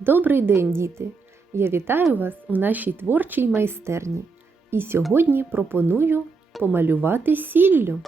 Добрий день, діти! Я вітаю вас у нашій творчій майстерні. І сьогодні пропоную помалювати сіллю.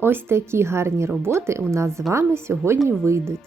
Ось такі гарні роботи у нас з вами сьогодні вийдуть.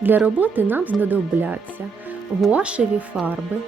Для роботи нам знадобляться гуашеві фарби,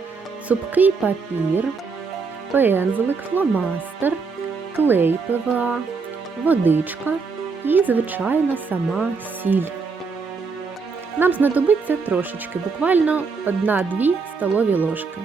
цупкий папір, пензлик, фломастер, клей ПВА, водичка і, звичайно, сама сіль. Нам знадобиться трошечки, буквально 1-2 столові ложки.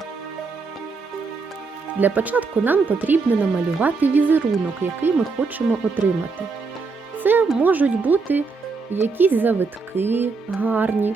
Для початку нам потрібно намалювати візерунок, який ми хочемо отримати. Це можуть бути якісь завитки гарні,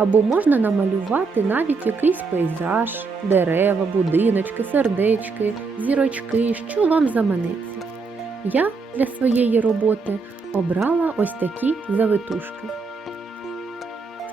або можна намалювати навіть якийсь пейзаж, дерева, будиночки, сердечки, зірочки, що вам заманеться. Я для своєї роботи обрала ось такі завитушки.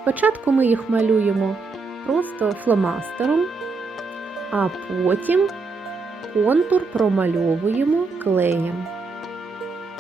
Спочатку ми їх малюємо просто фломастером, а потім контур промальовуємо клеєм.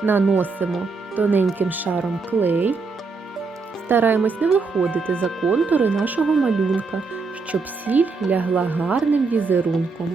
Наносимо тоненьким шаром клей. Стараємось не виходити за контури нашого малюнка, щоб сіль лягла гарним візерунком.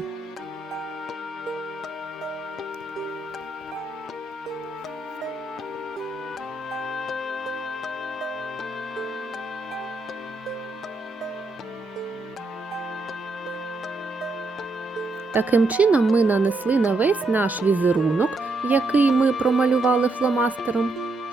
Таким чином ми нанесли на весь наш візерунок, який ми промалювали фломастером,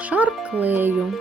шар клею.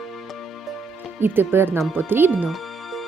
І тепер нам потрібно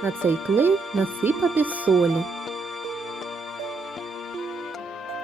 на цей клей насипати солі.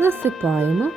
Насипаємо.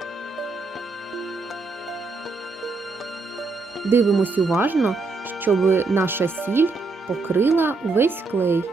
Дивимось уважно, щоб наша сіль покрила весь клей.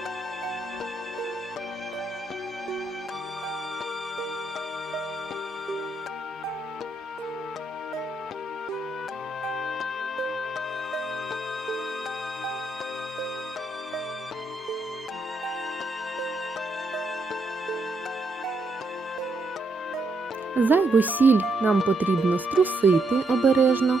Зайву сіль нам потрібно струсити обережно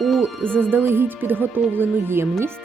у заздалегідь підготовлену ємність,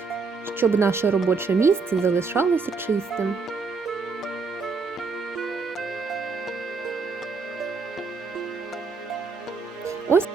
щоб наше робоче місце залишалося чистим. Ось,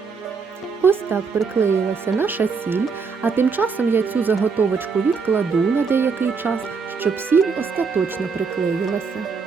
ось так приклеїлася наша сіль, а тим часом я цю заготовочку відкладу на деякий час, щоб сіль остаточно приклеїлася.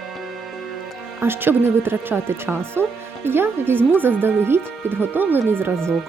А щоб не витрачати часу, я візьму заздалегідь підготовлений зразок.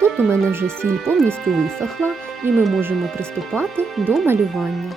Тут у мене вже сіль повністю висохла і ми можемо приступати до малювання.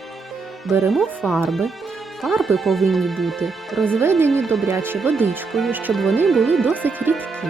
Беремо фарби. Фарби повинні бути розведені добряче водичкою, щоб вони були досить рідкі.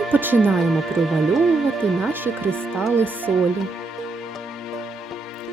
І починаємо провальовувати наші кристали солі.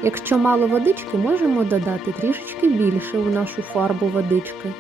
Якщо мало водички, можемо додати трішечки більше у нашу фарбу водички.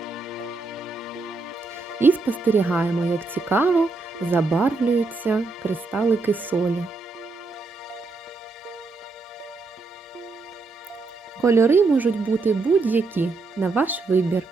І спостерігаємо, як цікаво забарвлюються кристалики солі. Кольори можуть бути будь-які на ваш вибір.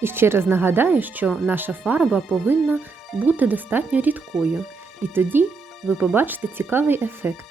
І ще раз нагадаю, що наша фарба повинна бути достатньо рідкою, і тоді ви побачите цікавий ефект.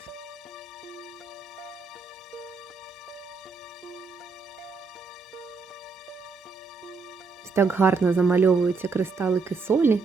Ось так гарно замальовуються кристалики солі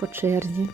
по черзі.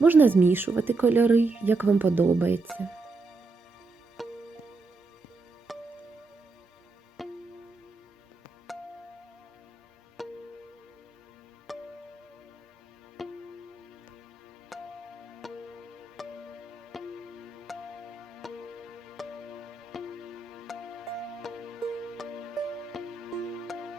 Можна змішувати кольори, як вам подобається.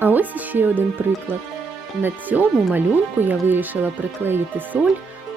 А ось іще один приклад. На цьому малюнку я вирішила приклеїти соль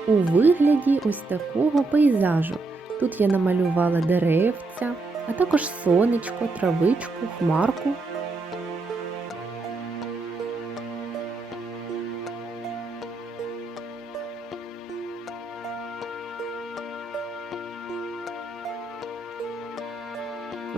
у вигляді ось такого пейзажу. Тут я намалювала деревця, а також сонечко, травичку, хмарку.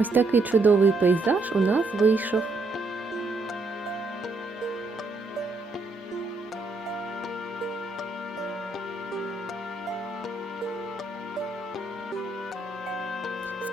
Ось такий чудовий пейзаж у нас вийшов.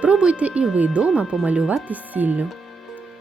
Спробуйте і ви дома помалювати сіллю.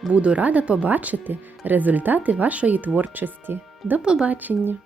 Буду рада побачити результати вашої творчості. До побачення!